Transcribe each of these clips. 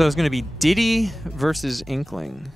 So it's going to be Diddy versus Inkling.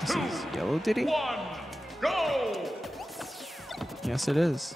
This is Yellow Diddy? Yes, it is.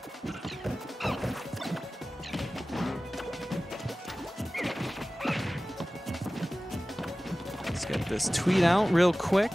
Let's get this tweet out real quick.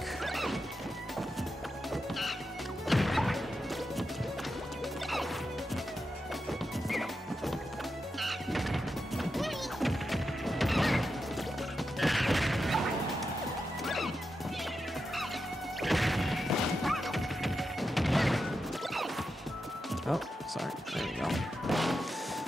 Sorry. There you go.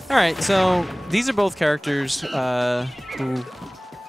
All right, so these are both characters uh, who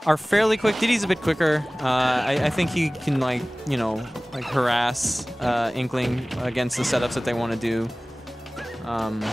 are fairly quick. Diddy's a bit quicker. Uh, I, I think he can like you know like harass uh, Inkling against the setups that they want to do. Um,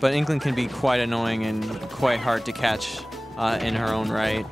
but Inkling can be quite annoying and quite hard to catch uh, in her own right.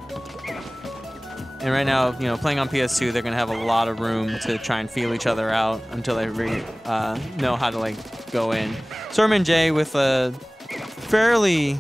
And right now, you know, playing on PS2, they're gonna have a lot of room to try and feel each other out until they re- uh, know how to like go in. Swordman J with a fairly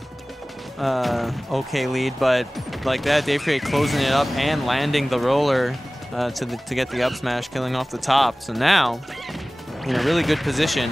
uh, okay lead, but like that, Dave Create closing it up and landing the roller uh, to the, to get the up smash, killing off the top. So now, in a really good position.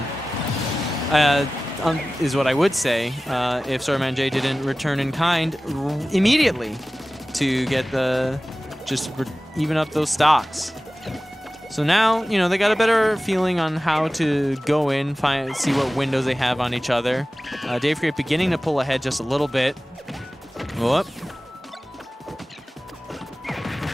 Uh, um, is what I would say uh, if Swordman J didn't return in kind immediately to get the just even up those stocks. So now, you know, they got a better feeling on how to go in, find, see what windows they have on each other. Uh, Dave Create beginning to pull ahead just a little bit. Whoop.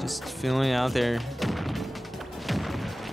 Just feeling out there.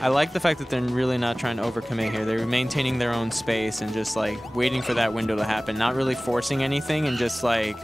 I like the fact that they're really not trying to overcommit here. They're maintaining their own space and just like waiting for that window to happen, not really forcing anything and just like,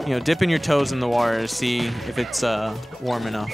you know, dipping your toes in the water to see if it's uh, warm enough.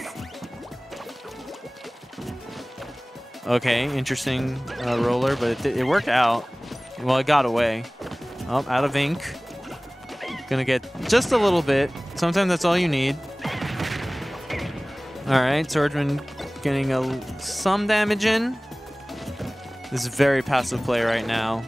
Okay, interesting uh, roller, but it, it worked out. Well, it got away. Oh, out of ink. Gonna get just a little bit. Sometimes that's all you need. All right, Swordsman getting a, some damage in. This is very passive play right now.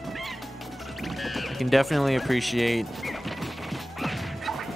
I can definitely appreciate.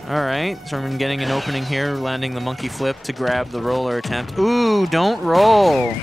All right, Swordsman getting an opening here, landing the monkey flip to grab the roller attempt. Ooh, don't roll.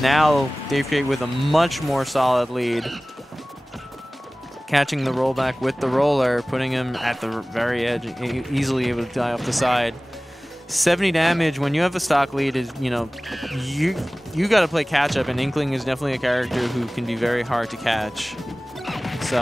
Now Dave Create with a much more solid lead. Catching the rollback with the roller, putting him at the very edge, easily able to die off the side. 70 damage when you have a stock lead is you know you you got to play catch up and inkling is definitely a character who can be very hard to catch. So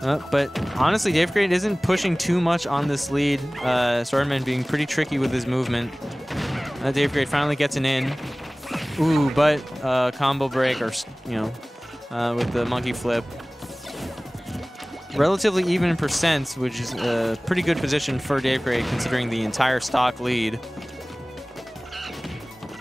uh, but honestly dave Create isn't pushing too much on this lead uh, swordman being pretty tricky with his movement. Uh, dave Create finally gets an in. Ooh but uh, combo break or you know uh, with the monkey flip relatively even in percents, which is a pretty good position for Dave Create considering the entire stock lead.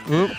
Oop.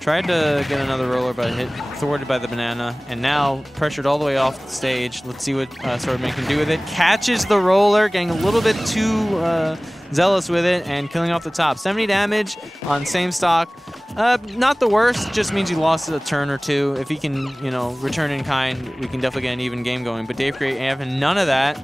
Tried to get another roller, but hit thwarted by the banana, and now pressured all the way off the stage. Let's see what uh, Swordman can do with it. Catches the roller, getting a little bit too uh, zealous with it, and killing off the top. 70 damage on same stock. Uh, not the worst, just means he lost a turn or two. If he can, you know, return in kind, we can definitely get an even game going. But Dave Create having none of that.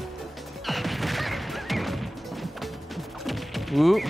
Ooh.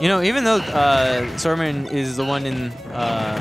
You know, even though uh, Swordman is the one in uh,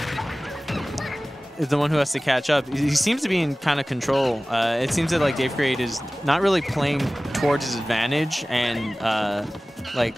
is the one who has to catch up, he seems to be in kind of control. Uh, it seems that like Dave Create is not really playing towards his advantage and uh, like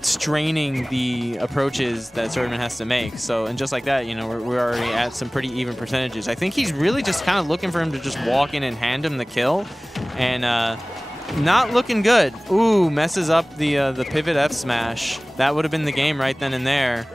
straining the approaches that Swordman has to make. So, and just like that, you know, we're, we're already at some pretty even percentages. I think he's really just kind of looking for him to just walk in and hand him the kill, and. Uh, not looking good. Ooh, messes up the uh, the pivot F smash. That would have been the game right then and there.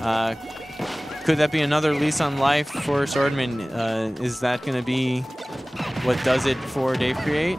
Uh, could that be another lease on life for Swordman? Uh, is that going to be what does it for Dave Create?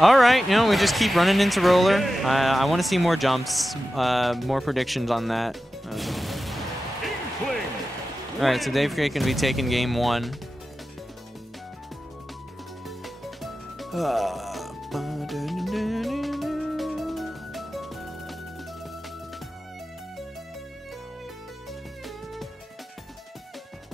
All right, you know, we just keep running into roller. Uh, I want to see more jumps, uh, more predictions on that. Uh, all right, so Dave Create can be taking game one.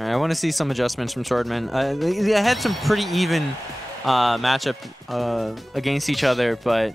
I want to see some adjustments from Swordman. Uh, they, they had some pretty even uh, matchup uh, against each other, but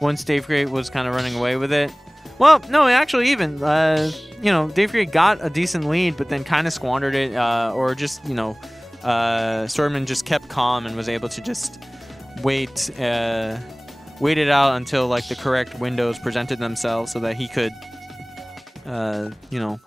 once Dave Create was kind of running away with it, well, no, actually even, uh, you know, Dave Create got a decent lead, but then kind of squandered it, uh, or just, you know, uh, Swordman just kept calm and was able to just wait, wait it out until like the correct windows presented themselves so that he could, you know,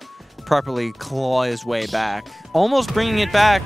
properly claw his way back, almost bringing it back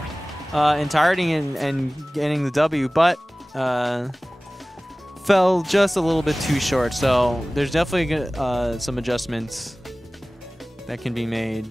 uh, entirety and, and getting the W, but uh, fell just a little bit too short. So there's definitely uh, some adjustments that can be made,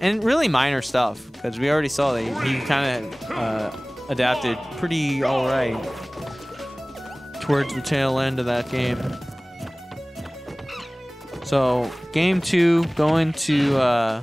and really minor stuff because we already saw that he kind of uh, adapted pretty all right towards the tail end of that game. So game two going to uh,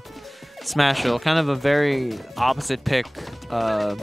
Smashville, kind of a very opposite pick uh,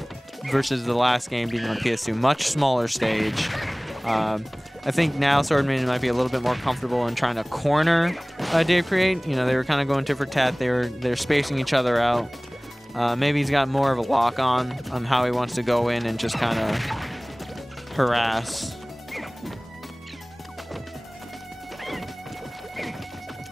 versus the last game being on PS2, much smaller stage. Um, I think now Swordman might be a little bit more comfortable in trying to corner uh, Dave Create. You know, they were kind of going tit for tat. They were they're spacing each other out. Uh, maybe he's got more of a lock on on how he wants to go in and just kind of harass.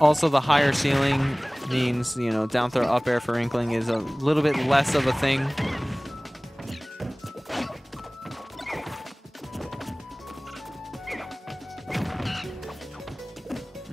Also, the higher ceiling means, you know, down throw up air for Inkling is a little bit less of a thing.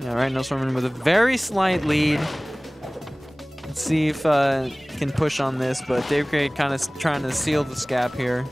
All right, no Swordman with a very slight lead. Let's see if uh, can push on this, but Dave Create kind of trying to seal the scap here.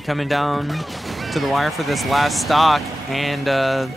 Coming down to the wire for this last stock, and uh,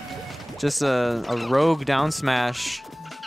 just a, a, rogue down smash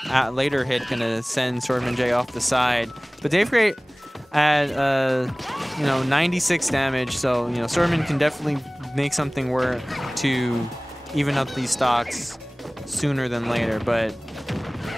at later hit gonna send Swordman J off the side. But Dave Create at uh, you know 96 damage, so you know Swordman can definitely make something work to even up these stocks sooner than later. But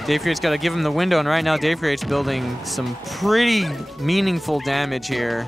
Dave Create's got to give him the window, and right now Dave Create's building some pretty meaningful damage here.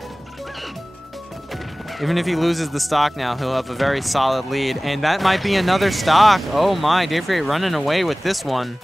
Even if he loses the stock now, he'll have a very solid lead. And that might be another stock. Oh my, Dave Create running away with this one.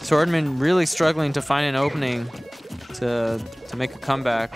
Swordman really struggling to find an opening to, to make a comeback.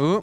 Ooh.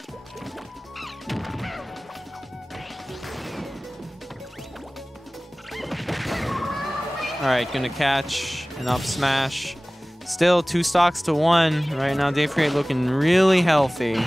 All right, gonna catch an up smash. Still two stocks to one right now. Dave Create looking really healthy.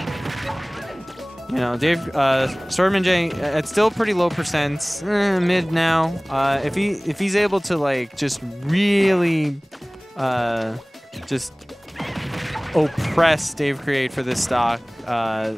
You know, Dave uh, Swordman J. It's still pretty low percents, eh, mid now. Uh, if he if he's able to like just really, uh, just oppress Dave Create for this stock, uh,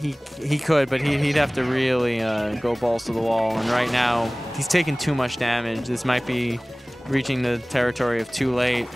he he could, but he, would have to really uh, go balls to the wall. And right now, he's taking too much damage. This might be reaching the territory of too late.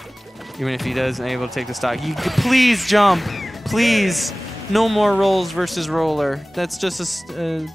Even if he doesn't able to take the stock, you please jump, please. No more rolls versus roller. That's just a. Uh,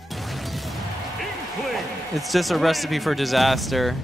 it's just a recipe for disaster.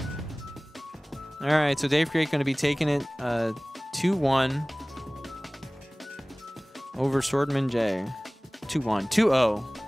All right, so Dave Create going to be taking it 2-1 over Swordman J. 2-1. 2-0.